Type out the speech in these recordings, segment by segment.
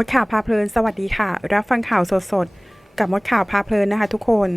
มดข่าวพาเพลินสวัสดีค่ะ รับฟังข่าวสดๆ กับมดข่าวพาเพลินนะคะทุกคน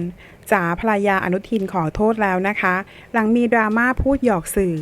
จ๋าภรรยาอนุทินขอโทษแล้วนะคะ หลังมีดราม่าพูดหยอกสื่อ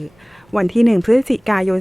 วันที่ 1 พฤศจิกายน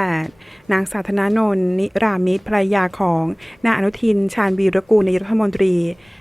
2568 นางสาธนานนท์นิรามิตรภรรยาของนายอนุทิน ชาญวีรกูลนายรัฐมนตรี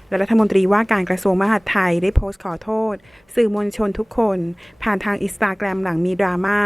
และรัฐมนตรีว่าการกระทรวงมหาดไทยได้โพสต์ขอโทษ สื่อมวลชนทุกคน ผ่านทางอินสตาแกรมหลังมีดราม่า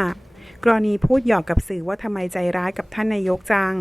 กรณีพูดหยอกกับสื่อว่าทำไมใจร้ายกับท่านนายกจัง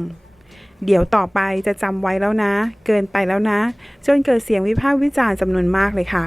เดี๋ยวต่อไปจะจำไว้แล้วนะ เกินไปแล้วนะ จนเกิดเสียงวิพากษ์วิจารณ์จำนวนมากเลยค่ะ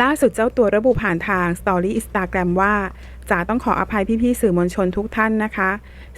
ล่าสุดเจ้าตัวระบุผ่านทางสตอรี่อินสตาแกรมว่าจ๋าต้องขออภัยพี่ๆสื่อมวลชนทุกท่านนะคะ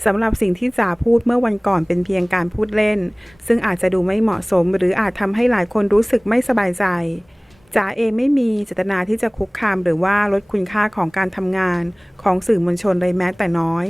สำหรับสิ่งที่จ๋าพูดเมื่อวันก่อนเป็นเพียงการพูดเล่น ซึ่งอาจจะดูไม่เหมาะสม หรืออาจทำให้หลายคนรู้สึกไม่สบายใจ จ๋าเองไม่มีเจตนาที่จะคุกคามหรือว่าลดคุณค่าของการทำงานของสื่อมวลชนเลยแม้แต่น้อย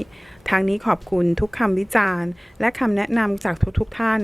ทางนี้ขอบคุณทุกคำวิจารณ์ และคำแนะนำจากทุกๆทท่าน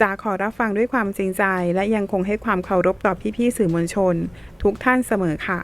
จาขอรับฟังด้วยความจริงใจ และยังคงให้ความเคารพต่อพี่ๆสื่อมวลชน ทุกท่านเสมอค่ะ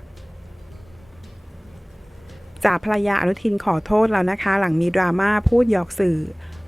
จ่าภรรยาอนุทินขอโทษแล้วนะคะ หลังมีดราม่าพูดหยอกสื่อ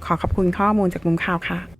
ขอขอบคุณข้อมูลจากมุมข่าวค่ะ